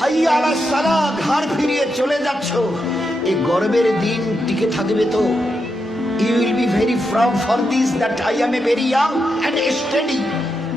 হাইয়া আলা সালা ঘাড় ফিরিয়ে চলে যাচ্ছ। এই গর্বের দিন টিকে থাকবে তো। You will be very proud for this that I am a very young and study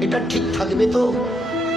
এটা ঠিক থাকবে তো।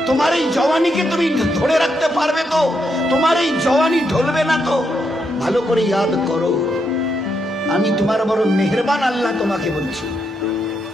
তোমার এই জওয়ানিকে তুমি ধরে রাখতে পারবে তো। তোমার এই জওয়ানি ঢলবে না তো। ভালো করে ইয়াদ করো। আমি তোমার বড় মেহেরবান আল্লাহ তোমাকে বলছি।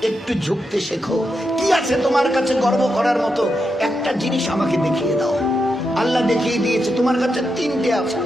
একটু ঝুঁকতে শেখো। কি আছে তোমার কাছে গর্ব করার মতো? একটা জিনিস আমাকে দেখিয়ে দাও। আল্লাহ দেখিয়ে দিয়েছে, তোমার কাছে তিনটে আছে।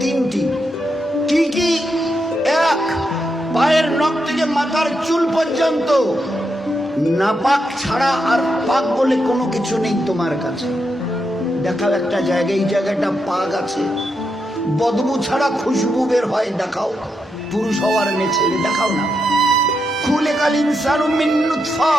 তিনটি। কি কি? এক, পায়ের নখ থেকে মাথার চুল পর্যন্ত। নাপাক ছাড়া আর পাক বলে কোনো কিছু নেই তোমার কাছে। দেখাও একটা জায়গায় এই জায়গাটা পাক আছে। বদবু ছাড়া খুশবু বের হয়, দেখাও। পুরুষ হওয়ার মেয়ে ছেলে দেখাও না। খুলে কাল ইনসানু মিন নুতফা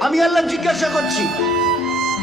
আমি আল্লাহ জিজ্ঞাসা করছি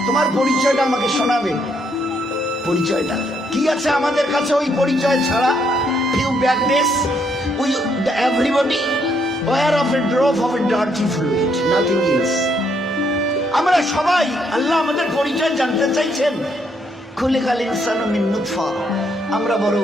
তোমার পরিচয়টা আমাকে শোনাবে। পরিচয়টা। কি আছে আমাদের কাছে ওই পরিচয় ছাড়া? Few back days we everybody were of a drop of a dirty fluid nothing else আমরা সবাই আল্লাহ আমাদের পরিচয় জানতে চাইছেন। খুলে কাল ইনসানু মিন নুতফা। আমরা বড়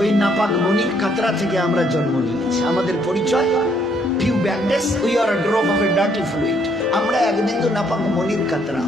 ওই নাপাক মনির কাতরা থেকে আমরা জন্ম নিয়েছি। আমাদের পরিচয় few back days we are drop of a dirty fluid আমরা একদিন তো নাপাক মনির কাতরা।